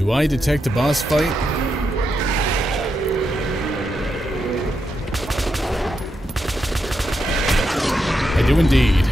Do I detect a boss fight? I do indeed.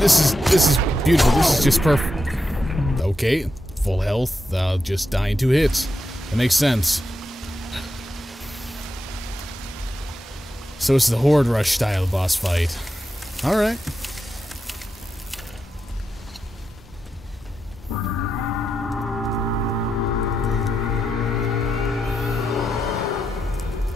This is this is beautiful. This is just perfect. Okay, full health. I'll just die in two hits. That makes sense. So it's the Horde Rush style boss fight. Alright.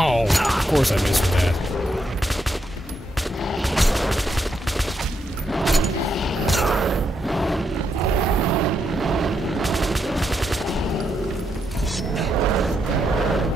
Oh, of course I missed that.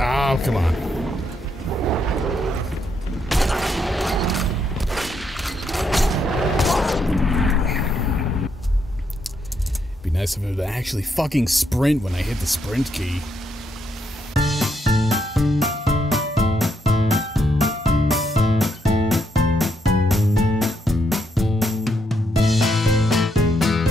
Oh, come on. Be nice if it would actually fucking sprint when I hit the sprint key.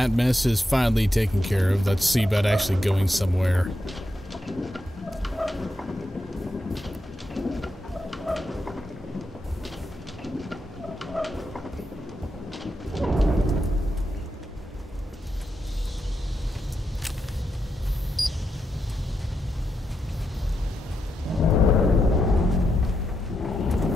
That mess is finally taken care of, let's see about actually going somewhere.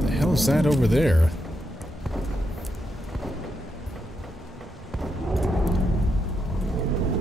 The hell is that over there?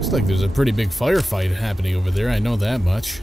Looks like there's a pretty big firefight happening over there, I know that much.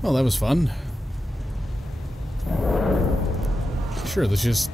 Well, that was fun. Sure, let's just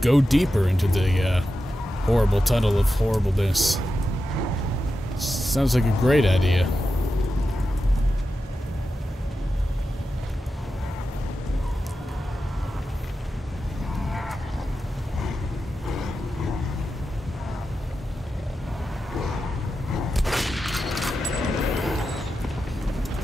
go deeper into the uh, horrible tunnel of horribleness. Sounds like a great idea.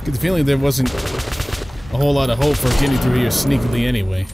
Get the feeling there wasn't a whole lot of hope for getting through here sneakily anyway.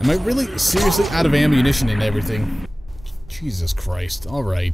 Am I really seriously out of ammunition and everything? Jesus Christ. Alright.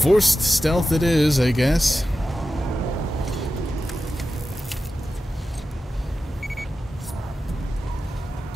Forced stealth it is, I guess.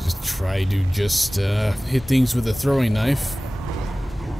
Just try to just uh, hit things with a throwing knife.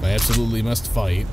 I absolutely must fight.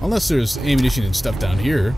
Unless there's ammunition and stuff down here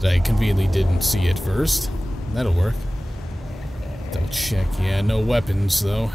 that I conveniently didn't see at first. That'll work. Double check. Yeah, no weapons, though.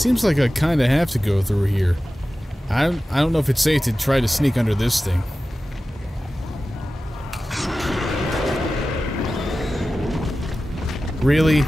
Seems like I kind of have to go through here. I, I don't know if it's safe to try to sneak under this thing. Really?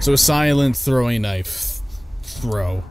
So a silent throwing knife throw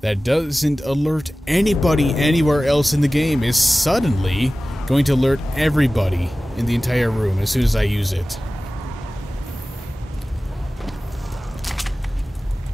that doesn't alert anybody anywhere else in the game is suddenly going to alert everybody in the entire room as soon as I use it.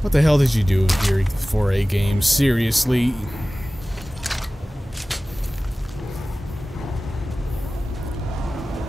What the hell did you do here for a game? Seriously?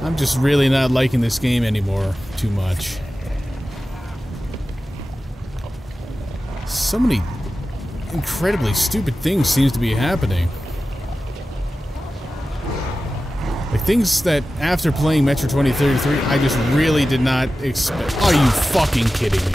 I'm just really not liking this game anymore too much. So many incredibly stupid things seems to be happening. Like things that after playing Metro 2033 I just really did not expect. Are you fucking kidding me?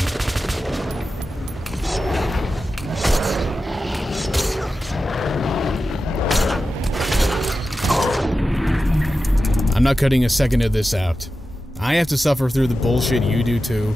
I'm not cutting a second of this out. I have to suffer through the bullshit you do too.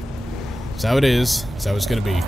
That's how it is. That's how it's gonna be.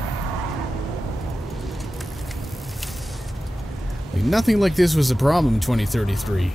Like, nothing like this was a problem in 2033.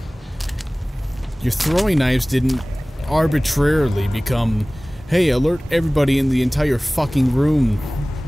Your throwing knives didn't arbitrarily become, hey, alert everybody in the entire fucking room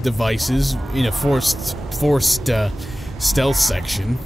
devices in a forced, forced uh, stealth section.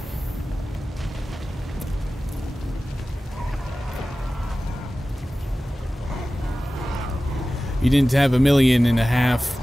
You didn't have a million and a half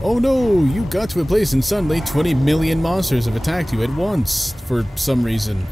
Oh no, you got to a place and suddenly 20 million monsters have attacked you at once for some reason.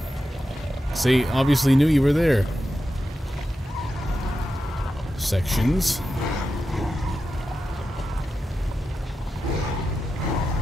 They obviously knew you were there. Sections.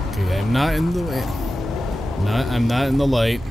Okay, I'm not in the not I'm not in the light.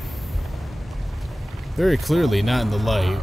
Very clearly not in the light.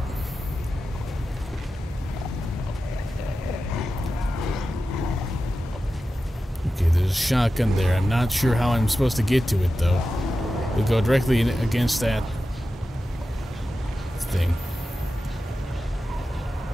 Okay, there's a shotgun there. I'm not sure how I'm supposed to get to it, though. We'll go directly against that thing.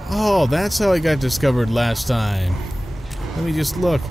Oh, that's how I got discovered last time. Let me just look.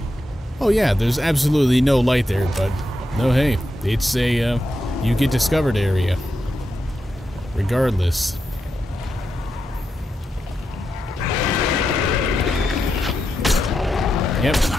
Oh yeah, there's absolutely no light there, but no hey, it's a uh, you get discovered area. Regardless. Yep,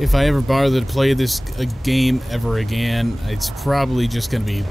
if I ever bother to play this a game ever again, it's probably just going to be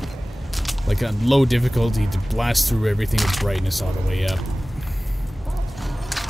like on low difficulty to blast through everything with brightness all the way up.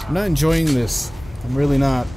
I'm not enjoying this. I'm really not.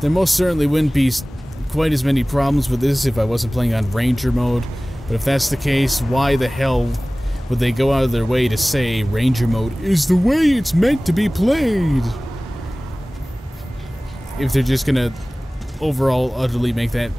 There most certainly wouldn't be quite as many problems with this if I wasn't playing on Ranger mode, but if that's the case, why the hell would they go out of their way to say Ranger mode is the way it's meant to be played? If they're just gonna overall utterly make that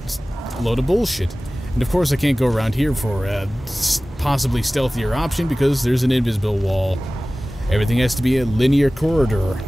load of bullshit. And of course I can't go around here for a possibly stealthier option because there's an invisible wall. Everything has to be a linear corridor.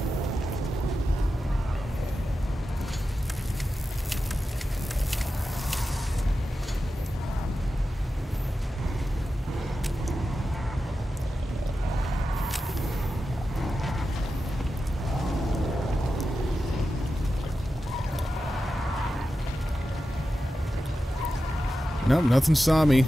Nope, nothing saw me.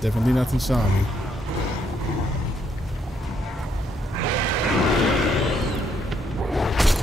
Definitely nothing saw me.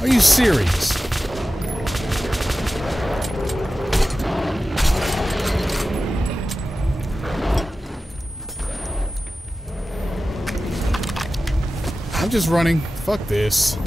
Are you serious? I'm just running. Fuck this.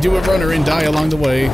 do a runner and die along the way.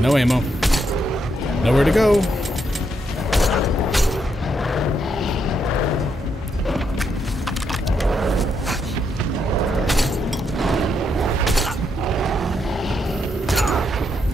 No ammo. Nowhere to go.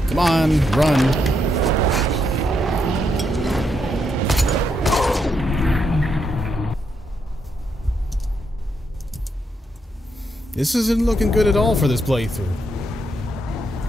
Come on, run. This isn't looking good at all for this playthrough.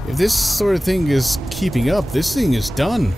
If this sort of thing is keeping up, this thing is done.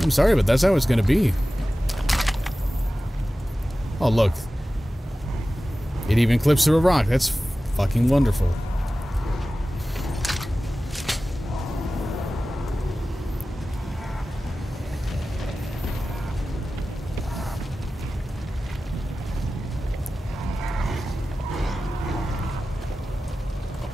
I'm sorry, but that's how it's going to be. Oh, look. It even clips through a rock. That's fucking wonderful.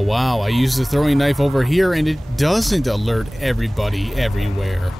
Oh wow, I use the throwing knife over here and it doesn't alert everybody everywhere.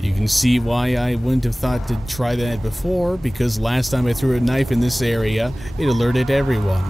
You can see why I wouldn't have thought to try that before, because last time I threw a knife in this area, it alerted everyone.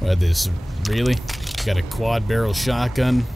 What this, really? Got a quad barrel shotgun?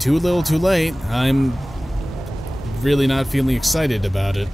Too little too late. I'm really not feeling excited about it.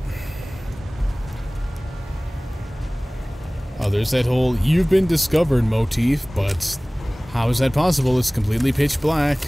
Oh, there's that whole you've been discovered motif, but how is that possible? It's completely pitch black.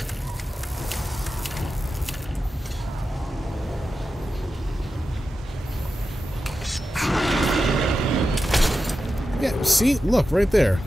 Yeah, see? Look, right there.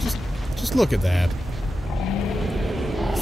Just, just look at that.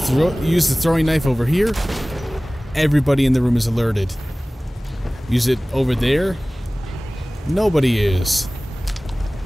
Throw, use the throwing knife over here everybody in the room is alerted. Use it over there? Nobody is.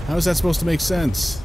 How is that supposed to make sense?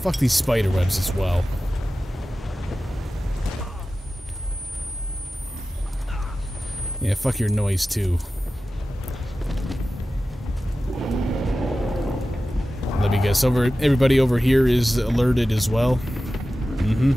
Fuck these spider webs as well. Yeah, fuck your noise too. Let me guess, over everybody over here is alerted as well. Mm-hmm.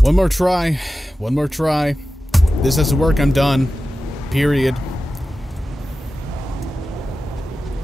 One more try. One more try. This doesn't work, I'm done. Period.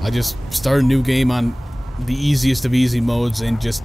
I just start a new game on the easiest of easy modes and just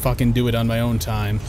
fucking do it on my own time.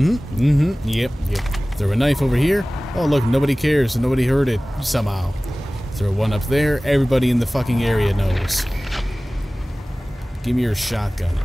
Mm-hmm. Mm-hmm. Yep. Yep. Throw a knife over here. Oh, look, nobody cares nobody heard it somehow. Throw one up there. Everybody in the fucking area knows. Give me your shotgun.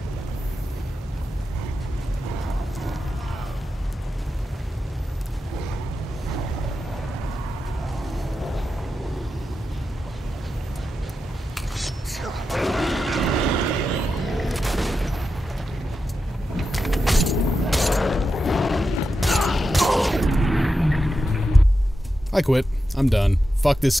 I quit. I'm done. Fuck this